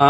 ஆ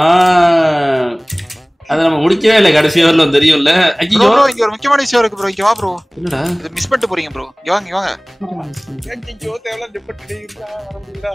அதை நம்ம முடிக்கவே இல்லை. கடைசி வரலும் தெரியும்ல. ப்ரோ ஐயோ ப்ரோ இங்க ஒரு முக்கியமான விஷயம் இருக்கு ப்ரோ இங்க வா ப்ரோ என்னடா? இது மிஸ் பண்ணிட்டு போறீங்க ப்ரோ இங்க வாங்க இங்க வாங்க. ஐயோ தேவையில்லாம் டிபெண்ட் இருக்கா வர முடியல.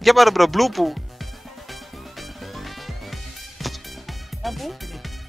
இங்க பாரு ப்ரோ ப்ளூ பூ.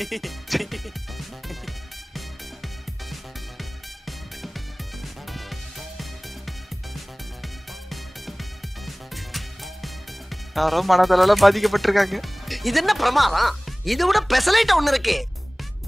யாரோ மனதளவுல பாதிக்கப்பட்டிருக்காங்க. இது என்ன பிரமாதம்? இது விட பெசலைட் ஒண்ணு இருக்கு.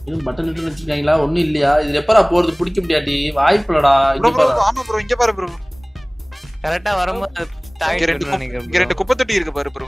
இது பட்டன் இட்டு வச்சிருக்காங்களா? ஒண்ணும் இல்லையா? இது எப்பரா போறது? பிடிக்க முடியாட்டி. வாய்ப்புலடா ப்ரோ இங்க ப்ரோ பாரு. ஆமா ப்ரோ இங்க பாரு ப்ரோ கரெக்டா வரும்போது இங்க ரெண்டு குப்பை- குப்பை தொட்டி இருக்கு பாரு ப்ரோ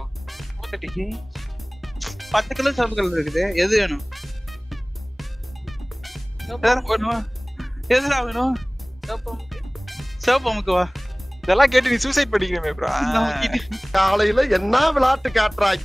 பத்து கலர் சிவப்பு கலர் இருக்குது. எது வேணும்? எதுடா வேணும்? எதுடா வேணும்? சிவப்பு அமுக்கு வா. இதெல்லாம் கேட்டு நீ சூசைட் பண்ணிக்கிறேன் காலையில என்ன விளையாட்டு காட்டுறாய்